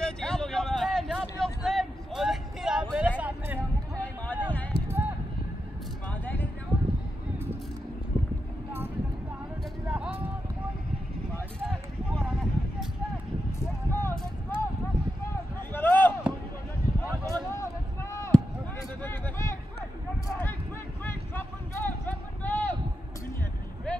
help your friend, help your friend!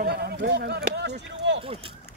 Come on, Andre. Now push, push.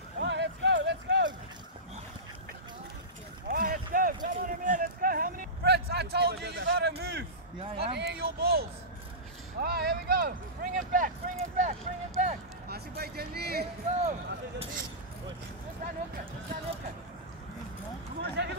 Yeah, I am. Hear your balls. All right, here we go. Bring it back, bring it back, bring it back. Pass it by Jenny. Go. Just unhook it, just unhook it. Come on, take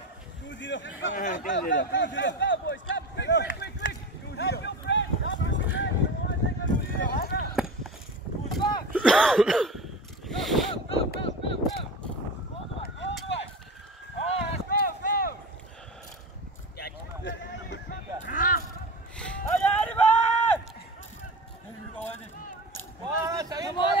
¡Memoria!